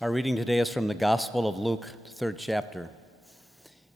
Our reading today is from the Gospel of Luke, the third chapter.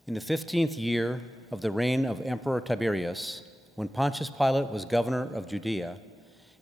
In the fifteenth year of the reign of Emperor Tiberius, when Pontius Pilate was governor of Judea,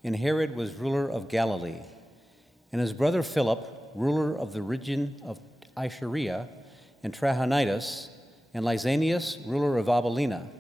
and Herod was ruler of Galilee, and his brother Philip, ruler of the region of Ituraea, and Trachonitis, and Lysanias, ruler of Abilene,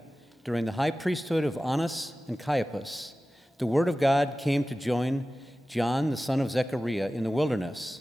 during the high priesthood of Annas and Caiaphas, the word of God came to join John, the son of Zechariah, in the wilderness.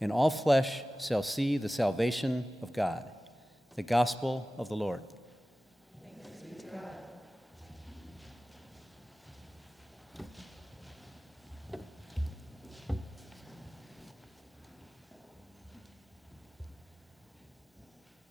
and all flesh shall see the salvation of God. The gospel of the Lord.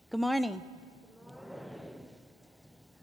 Good morning.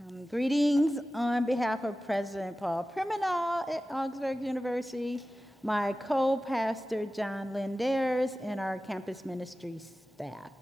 Um, greetings on behalf of President Paul Pribbenow at Augsburg University, my co pastor John Lind-Ayres, and our campus ministry staff.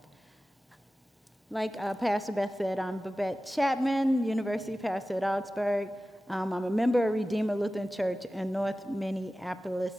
Like uh, Pastor Beth said, I'm Babette Chatman, University pastor at Augsburg. Um, I'm a member of Redeemer Lutheran Church in North Minneapolis.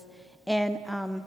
And um,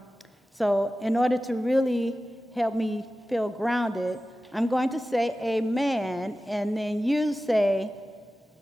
so, in order to really help me feel grounded, I'm going to say amen, and then you say,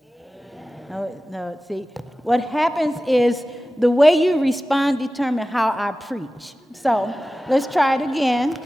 amen. no, no, see, what happens is the way you respond determines how I preach. So let's try it again.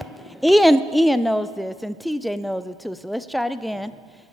Ian, Ian knows this, and TJ knows it too. So let's try it again.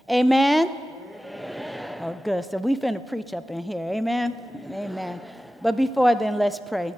Amen. amen. Oh, good. So we finna preach up in here. Amen. Amen. But before then, let's pray.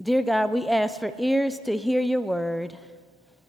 Dear God, we ask for ears to hear your word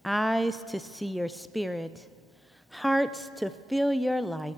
eyes to see your spirit, hearts to feel your life,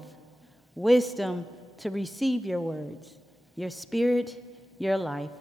wisdom to receive your words, your spirit, your life.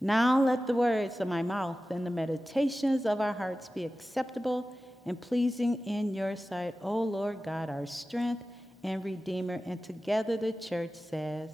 Now let the words of my mouth and the meditations of our hearts be acceptable and pleasing in your sight, O Lord God, our strength and Redeemer. And together the church says,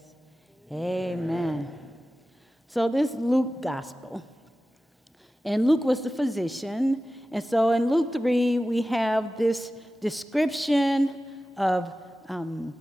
Amen. Amen. So, this Luke gospel. And Luke was the physician, and so in Luke 3, we have this description of um,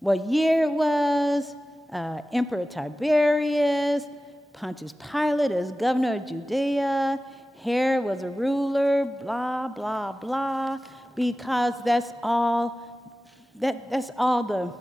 what year it was, uh, Emperor Tiberius, Pontius Pilate as governor of Judea, Herod was a ruler, blah, blah, blah, because that's all, that, that's all the,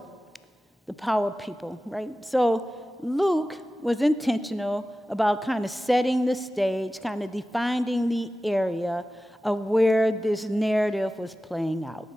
the power people, right? So Luke was intentional about kind of setting the stage, kind of defining the area of where this narrative was playing out.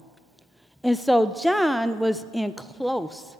And so John was in close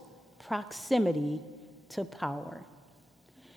proximity to power.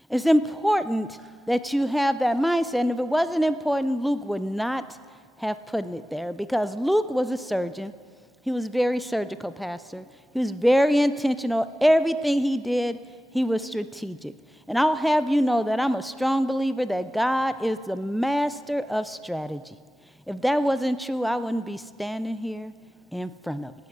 It's important that you have that mindset. And if it wasn't important, Luke would not have put it there because Luke was a surgeon. He was very surgical, Pastor. He was very intentional. Everything he did, he was strategic. And I'll have you know that I'm a strong believer that God is the master of strategy. If that wasn't true, I wouldn't be standing here in front of you.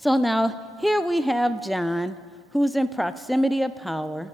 So now, here we have John, who's in proximity of power.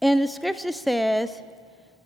And the scripture says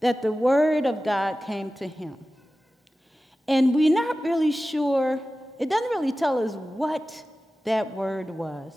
that the word of God came to him. And we're not really sure, it doesn't really tell us what that word was.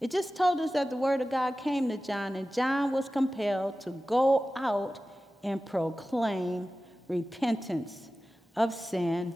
It just told us that the word of God came to John, and John was compelled to go out and proclaim repentance of sin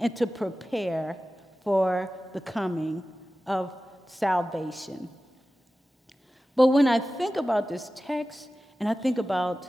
and to prepare for the coming of salvation. But when I think about this text, and I think about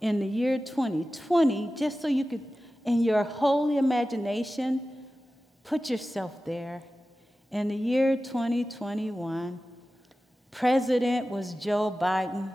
in the year 2020, just so you could, in your holy imagination, put yourself there. In the year 2021, president was Joe Biden,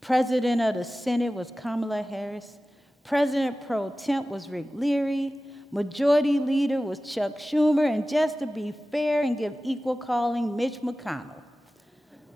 president of the Senate was Kamala Harris, president pro temp was Rick Leahy, majority leader was Chuck Schumer, and just to be fair and give equal calling, Mitch McConnell.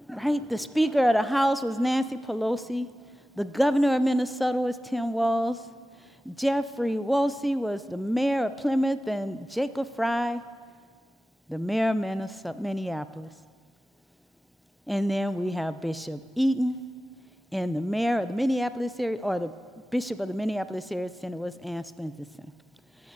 Right? The Speaker of the House was Nancy Pelosi. The governor of Minnesota was Tim Walz. Jeffrey Wosje was the mayor of Plymouth, and Jacob Fry, the mayor of Minnesota, Minneapolis. And then we have Bishop Eaton, and the mayor of the Minneapolis area, or the bishop of the Minneapolis area synod was Ann Svennungsen.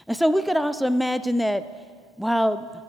And so we could also imagine that while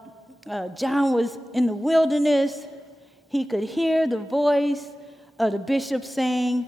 uh, John was in the wilderness, he could hear the voice of the bishop saying,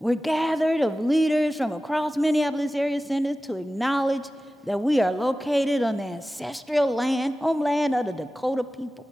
We're gathered of leaders from across Minneapolis area centers to acknowledge that we are located on the ancestral land, homeland of the Dakota people.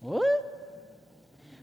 What?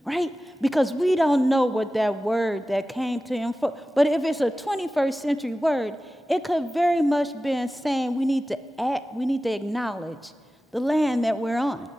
Right? Because we don't know what that word that came to him for. But if it's a 21st century word, it could very much be saying we need to act, we need to acknowledge the land that we're on.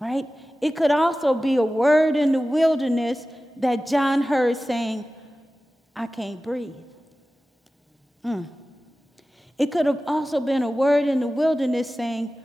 Right? It could also be a word in the wilderness that John heard saying, I can't breathe. Mm. It could have also been a word in the wilderness saying,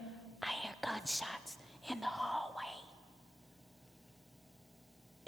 I hear gunshots in the hallway.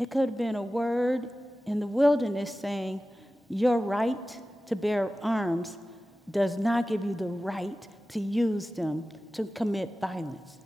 It could have been a word in the wilderness saying, Your right to bear arms does not give you the right to use them to commit violence.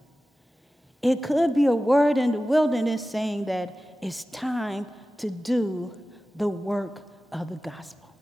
It could be a word in the wilderness saying that it's time to do the work of the gospel.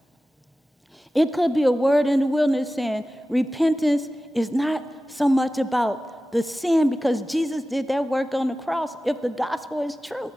It could be a word in the wilderness saying repentance is not so much about the sin because Jesus did that work on the cross if the gospel is true.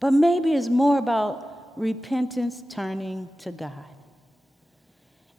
But maybe it's more about repentance turning to God.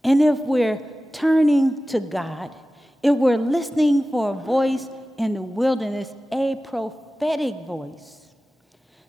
And if we're turning to God, if we're listening for a voice in the wilderness, a prophetic voice,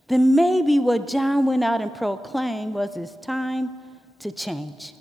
then maybe what John went out and proclaimed was it's time to change.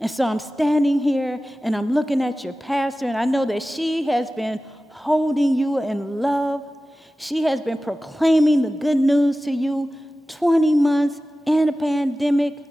And so I'm standing here and I'm looking at your pastor, and I know that she has been holding you in love. She has been proclaiming the good news to you 20 months in a pandemic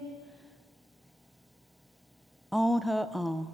on her own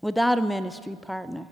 without a ministry partner.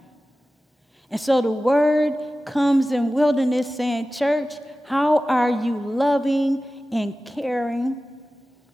And so the word comes in wilderness saying, Church, how are you loving and caring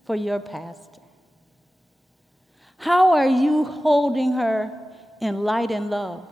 for your pastor? How are you holding her in light and love?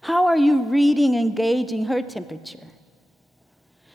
How are you reading and gauging her temperature?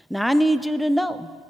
Now, I need you to know.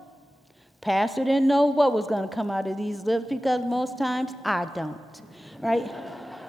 Pastor didn't know what was going to come out of these lips because most times I don't, right?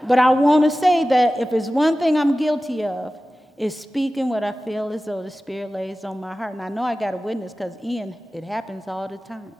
But I want to say that if it's one thing I'm guilty of, is speaking what I feel as though the Spirit lays on my heart. And I know I got a witness because, Ian, it happens all the time.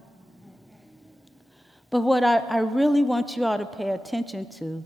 But what I, I really want you all to pay attention to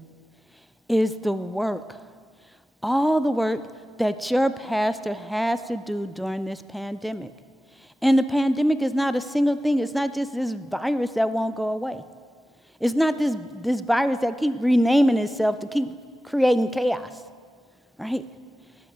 is the work, all the work that your pastor has to do during this pandemic. And the pandemic is not a single thing, it's not just this virus that won't go away. It's not this, this virus that keep renaming itself to keep creating chaos, right?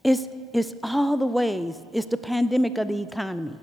It's, it's all the ways. It's the pandemic of the economy,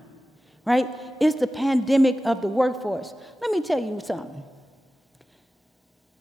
right? It's the pandemic of the workforce. Let me tell you something.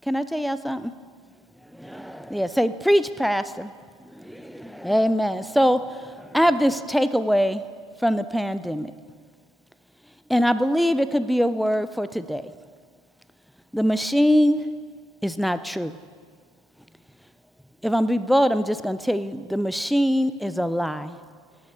Can I tell y'all something? Yeah, yeah say, preach, Pastor. Amen. So I have this takeaway from the pandemic. And I believe it could be a word for today. The machine is not true. If I'm be bold, I'm just going to tell you the machine is a lie.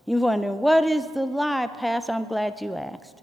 You're wondering, what is the lie, Pastor? I'm glad you asked.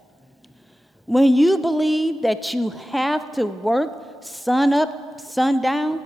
When you believe that you have to work sun up, sun down,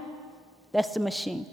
that's the machine.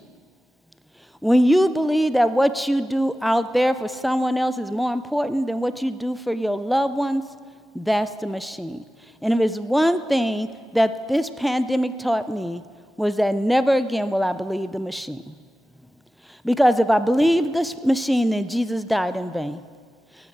When you believe that what you do out there for someone else is more important than what you do for your loved ones, that's the machine. And if it's one thing that this pandemic taught me was that never again will I believe the machine. Because if I believe the machine, then Jesus died in vain.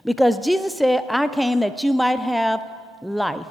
Because Jesus said, I came that you might have life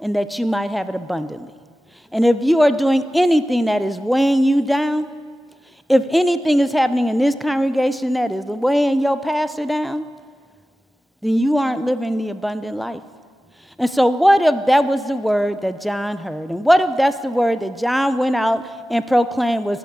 and that you might have it abundantly. And if you are doing anything that is weighing you down, if anything is happening in this congregation that is weighing your pastor down, then you aren't living the abundant life. And so, what if that was the word that John heard? And what if that's the word that John went out and proclaimed was,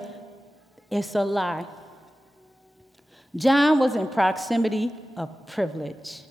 it's a lie? John was in proximity of privilege.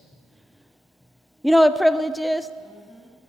You know what privilege is?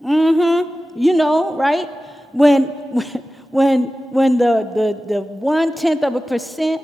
Mm hmm. you know, right? When, when, when when the, the, the one tenth of a percent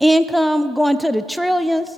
income going to the trillions,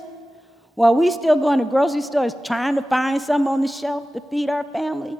while we still going to grocery stores trying to find something on the shelf to feed our family.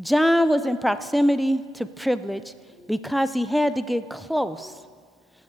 John was in proximity to privilege because he had to get close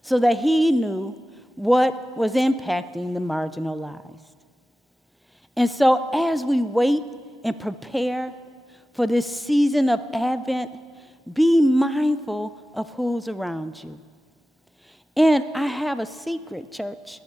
so that he knew what was impacting the marginalized. And so, as we wait and prepare for this season of Advent, be mindful of who's around you. And I have a secret, church.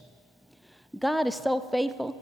God is so faithful.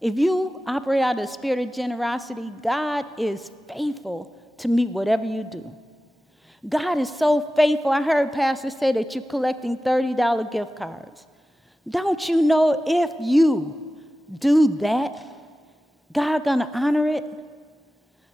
If you operate out of the spirit of generosity, God is faithful to meet whatever you do. God is so faithful. I heard pastors say that you're collecting $30 gift cards. Don't you know if you do that, God gonna honor it?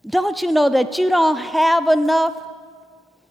Don't you know that you don't have enough?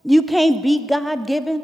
You can't beat God given?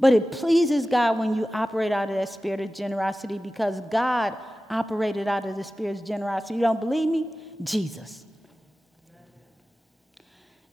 But it pleases God when you operate out of that spirit of generosity because God operated out of the spirit of generosity. You don't believe me? Jesus.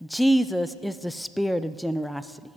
Jesus is the spirit of generosity.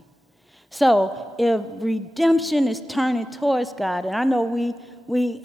So if redemption is turning towards God, and I know we we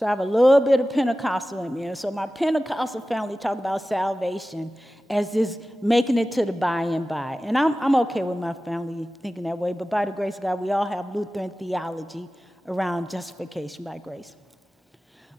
so I have a little bit of Pentecostal in me. And so my Pentecostal family talk about salvation as this making it to the by and by. And I'm, I'm okay with my family thinking that way, but by the grace of God, we all have Lutheran theology around justification by grace.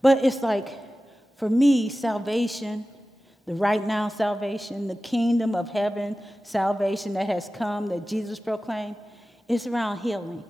But it's like, for me, salvation, the right now salvation, the kingdom of heaven salvation that has come, that Jesus proclaimed, it's around healing.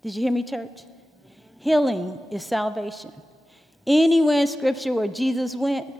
Did you hear me, church? Healing is salvation. Anywhere in Scripture where Jesus went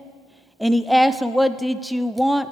and he asked them, What did you want?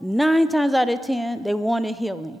Nine times out of ten, they wanted healing.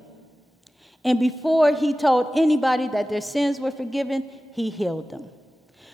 And before he told anybody that their sins were forgiven, he healed them.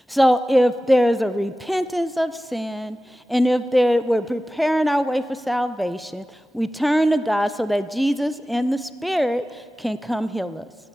So if there's a repentance of sin, and if we're preparing our way for salvation, we turn to God so that Jesus and the Spirit can come heal us.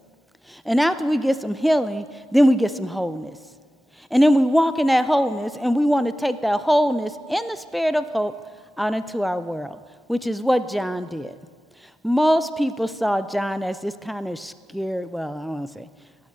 And after we get some healing, then we get some wholeness. And then we walk in that wholeness, and we want to take that wholeness in the spirit of hope out into our world, which is what John did. Most people saw John as this kind of scared, well, I don't want to say,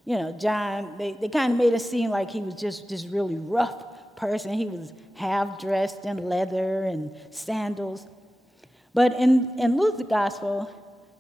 you know, John, they, they kind of made it seem like he was just this really rough person. He was half dressed in leather and sandals. But in, in Luke's gospel,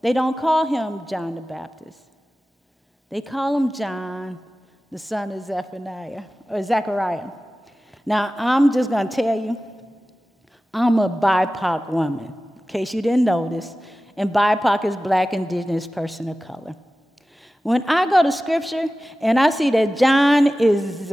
they don't call him John the Baptist. They call him John, the son of Zephaniah, or Zechariah. Now, I'm just going to tell you, I'm a BIPOC woman, in case you didn't notice. And BIPOC is black, indigenous person of color. When I go to scripture and I see that John is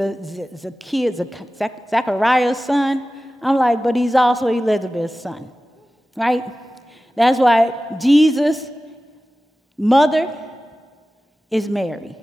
Zechariah's son, I'm like, but he's also Elizabeth's son, right? That's why Jesus' mother is Mary.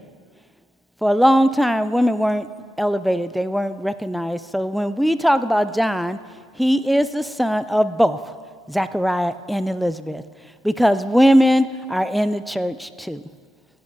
For a long time, women weren't elevated, they weren't recognized. So when we talk about John, he is the son of both Zechariah and Elizabeth because women are in the church too.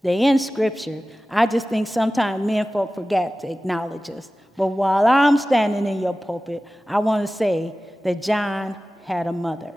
They in scripture. I just think sometimes men folk forget to acknowledge us. But while I'm standing in your pulpit, I want to say that John had a mother.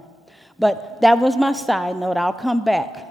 But that was my side note. I'll come back.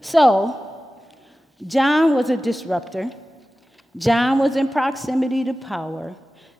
So, John was a disruptor. John was in proximity to power.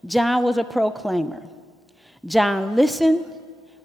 John was a proclaimer. John listened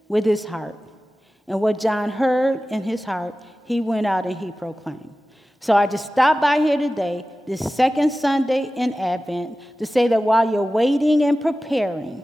with his heart. And what John heard in his heart, he went out and he proclaimed. So I just stopped by here today, this second Sunday in Advent, to say that while you're waiting and preparing,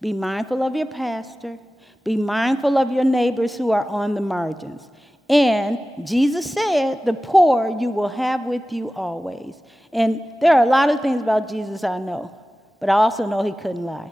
be mindful of your pastor, be mindful of your neighbors who are on the margins. And Jesus said, The poor you will have with you always. And there are a lot of things about Jesus I know, but I also know he couldn't lie.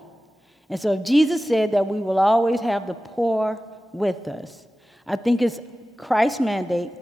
And so if Jesus said that we will always have the poor with us, I think it's Christ's mandate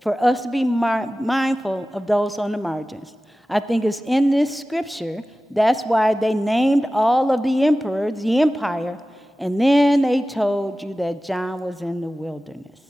for us to be mindful of those on the margins. I think it's in this scripture. That's why they named all of the emperors, the empire, and then they told you that John was in the wilderness.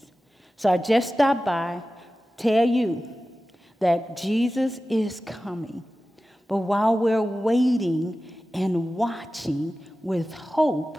So I just stopped by, tell you that Jesus is coming. But while we're waiting and watching with hope,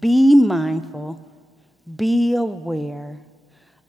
be mindful, be aware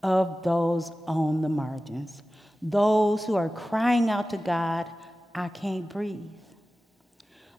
of those on the margins, those who are crying out to God, I can't breathe.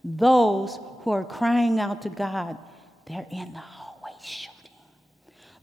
Those who are crying out to God, they're in the hallway.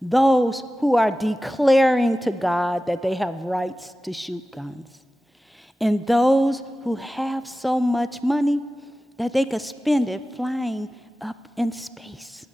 Those who are declaring to God that they have rights to shoot guns. And those who have so much money that they could spend it flying up in space.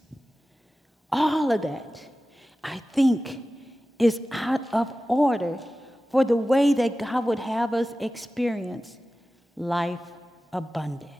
All of that, I think, is out of order for the way that God would have us experience life abundant.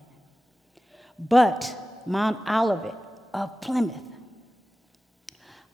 But Mount Olivet of Plymouth,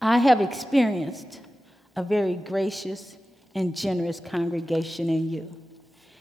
I have experienced a very gracious and generous congregation in you.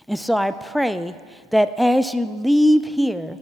And so I pray that as you leave here,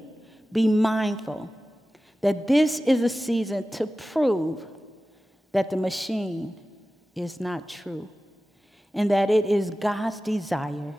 be mindful that this is a season to prove that the machine is not true and that it is God's desire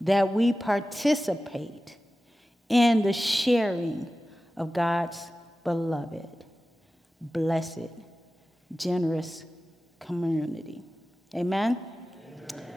that we participate in the sharing of God's beloved, blessed, generous community. Amen?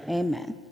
Amen. Amen.